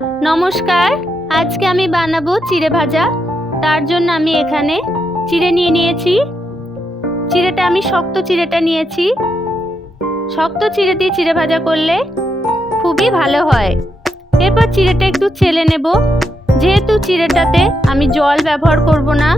নমস্কার, আজকে আমি বানাবো চিড়ে ভাজা। তার জন্য আমি এখানে চিড়ে নিয়ে নিয়েছি। চিড়েটা আমি শক্ত চিড়েটা নিয়েছি। শক্ত চিড়ে দিয়ে চিড়ে ভাজা করলে খুবই ভালো হয়। এরপর চিড়েটা একটু চেলে নেব। যেহেতু চিড়েটাতে আমি জল ব্যবহার করব না,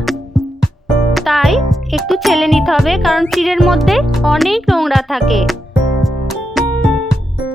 তাই একটু ছেলে নিতে হবে, কারণ চিড়ের মধ্যে অনেক নোংরা থাকে।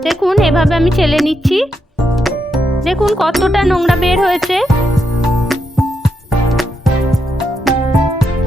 দেখুন, এভাবে আমি চেলে নিচ্ছি। দেখুন কতটা নোংরা বের হয়েছে।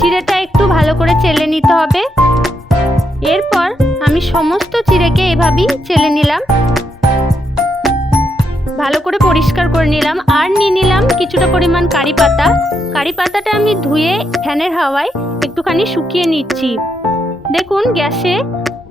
চিড়েটা একটু ভালো করে চেলে নিতে হবে। এরপর আমি সমস্ত চিড়েকে এভাবেই চেলে নিলাম। ভালো করে পরিষ্কার করে নিলাম। আর নিয়ে নিলাম কিছুটা পরিমাণ কারি পাতা। কারি পাতাটা আমি ধুয়ে ফ্যানের হাওয়ায় একটুখানি শুকিয়ে নিচ্ছি। দেখুন গ্যাসে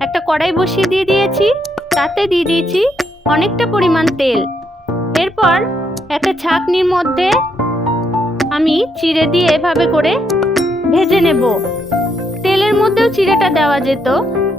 একটা কড়াই বসিয়ে দিয়ে দিয়েছি। তাতে দিয়ে দিয়েছি অনেকটা পরিমাণ তেল। এরপর একটা ছাঁকনির মধ্যে আমি চিড়ে দিয়ে এভাবে করে ভেজে নেব। তেলের মধ্যেও চিড়েটা দেওয়া যেত,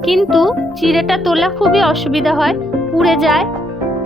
কিন্তু চিড়েটা তোলা খুবই অসুবিধা হয়, পুড়ে যায়।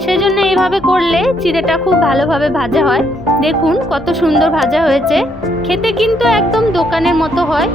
সেজন্য এইভাবে করলে চিড়েটা খুব ভালোভাবে ভাজা হয়। দেখুন কত সুন্দর ভাজা হয়েছে। খেতে কিন্তু একদম দোকানের মতো হয়।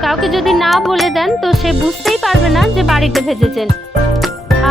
কাউকে যদি না বলে দেন, তো সে বুঝতেই পারবে না যে বাড়িতে ভেজেছেন।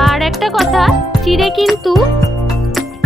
আর একটা কথা, চিড়ে কিন্তু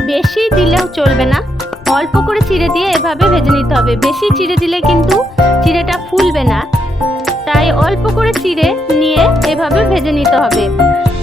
বেশি দিলেও চলবে না। অল্প করে চিড়ে দিয়ে এভাবে ভেজে নিতে হবে। বেশি চিড়ে দিলে কিন্তু চিড়েটা ফুলবে না। তাই অল্প করে চিড়ে নিয়ে এভাবে ভেজে নিতে হবে।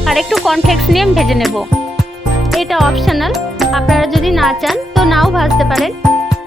আর একটু কনফ্লেক্স নিয়ে ভেজে নেব। এটা অপশনাল আপনারা যদি না চান তো নাও ভাজতে পারেন।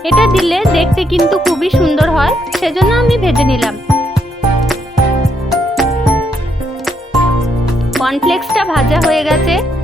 এটা দিলে দেখতে কিন্তু খুবই সুন্দর হয়। সেজন্য আমি ভেজে নিলাম। কর্নফ্লেক্সটা ভাজা হয়ে গেছে।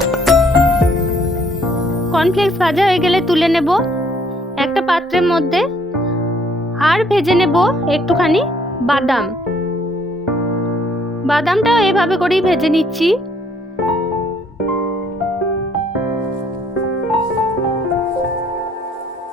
কর্নফ্লেক্স ভাজা হয়ে গেলে তুলে নেব একটা পাত্রের মধ্যে আর ভেজে নেব একটুখানি বাদাম। বাদামটাও এভাবে করেই ভেজে নিচ্ছি।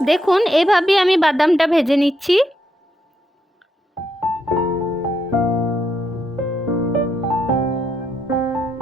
দেখুন এভাবে আমি বাদামটা ভেজে নিচ্ছি।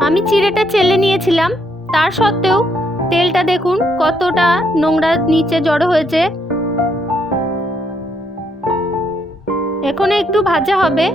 আমি চিড়েটা চেলে নিয়েছিলাম, তার সত্ত্বেও তেলটা দেখুন, কতটা নোংরা নিচে জড়ো হয়েছে। এখন একটু ভাজা হবে।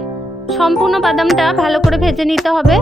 সম্পূর্ণ বাদামটা ভালো করে ভেজে নিতে হবে।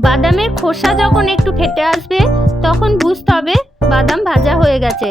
বাদামের খোসা যখন একটু ফেটে আসবে, তখন বুঝতে হবে বাদাম ভাজা হয়ে গেছে।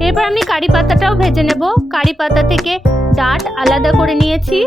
এরপর আমি কারি পাতাটাও ভেজে নেব। কারি পাতা থেকে ডাট আলাদা করে নিয়েছি।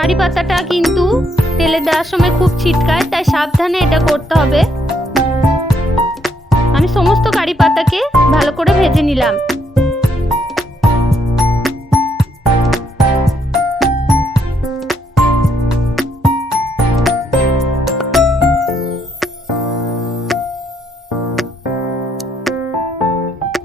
কারি পাতাটা কিন্তু তেলে দেওয়ার সময় খুব ছিটকায়, তাই সাবধানে এটা করতে হবে। আমি সমস্ত কারি পাতাকে ভালো করে ভেজে নিলাম।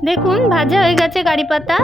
দেখুন, ভাজা হয়ে গেছে কারি পাতা।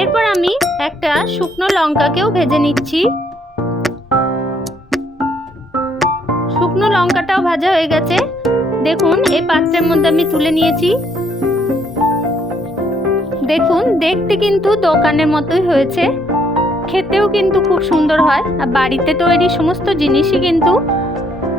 এরপর আমি একটা শুকনো লঙ্কাকেও ভেজে নিচ্ছি। লঙ্কাটাও ভাজা হয়ে গেছে। দেখুন এই পাত্রের মধ্যে আমি তুলে নিয়েছি। দেখুন, দেখতে কিন্তু দোকানের মতোই হয়েছে। খেতেও কিন্তু খুব সুন্দর হয়। আর বাড়িতে তৈরি সমস্ত জিনিসই কিন্তু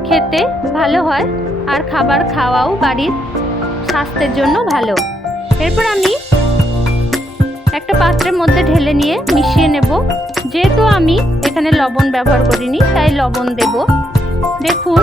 খেতে ভালো হয়। আর খাবার খাওয়াও বাড়ির স্বাস্থ্যের জন্য ভালো। এরপর আমি একটা পাত্রের মধ্যে ঢেলে নিয়ে মিশিয়ে নেব। যেহেতু আমি এখানে লবণ ব্যবহার করিনি, তাই লবণ দেব। দেখুন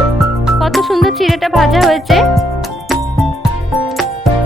কত সুন্দর চিড়েটা ভাজা হয়েছে।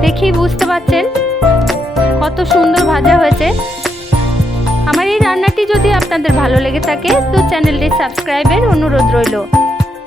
দেখেই বুঝতে পারছেন কত সুন্দর ভাজা হয়েছে। আমার এই রান্নাটি যদি আপনাদের ভালো লেগে থাকে, তো চ্যানেলটি সাবস্ক্রাইবের অনুরোধ রইল।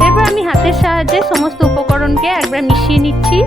এরপর আমি হাতের সাহায্যে সমস্ত উপকরণকে একবার মিশিয়ে নিচ্ছি।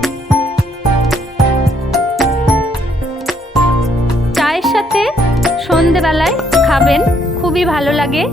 চায়ের সাথে সন্ধেবেলায় খাবেন, খুবই ভালো লাগে।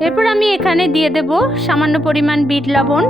এরপর আমি এখানে দিয়ে দেব সামান্য পরিমাণ বিট লবণ।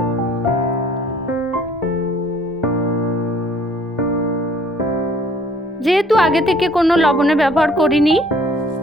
যেহেতু আগে থেকে কোনো লবণের ব্যবহার করিনি,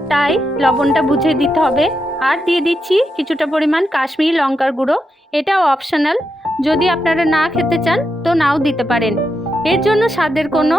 তাই লবণটা বুঝে দিতে হবে। আর দিয়ে দিচ্ছি কিছুটা পরিমাণ কাশ্মীরি লঙ্কার গুঁড়ো। এটাও অপশনাল। যদি আপনারা না খেতে চান, তো নাও দিতে পারেন। এর জন্য স্বাদের কোনো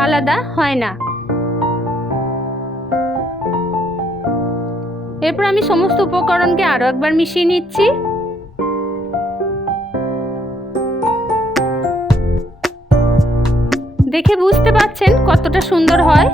আলাদা হয় না। এরপর আমি সমস্ত উপকরণকে আরও একবার মিশিয়ে নিচ্ছি। দেখে বুঝতে পাচ্ছেন কতটা সুন্দর হয়?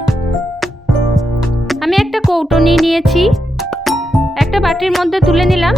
আমি একটা কৌটো নিয়ে নিয়েছি। একটা বাটির মধ্যে তুলে নিলাম।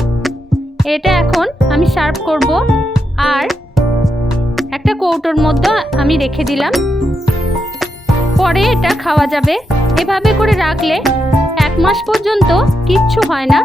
এটা এখন আমি সার্ভ করব আর একটা কৌটোর মধ্যে আমি রেখে দিলাম। পরে এটা খাওয়া যাবে। এভাবে করে রাখলে মাস পর্যন্ত কিচ্ছু হয় না।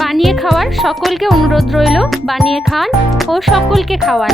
বানিয়ে খাওয়ার সকলকে অনুরোধ রইল, বানিয়ে খান ও সকলকে খাওয়ান।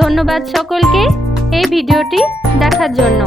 ধন্যবাদ সকলকে এই ভিডিওটি দেখার জন্য।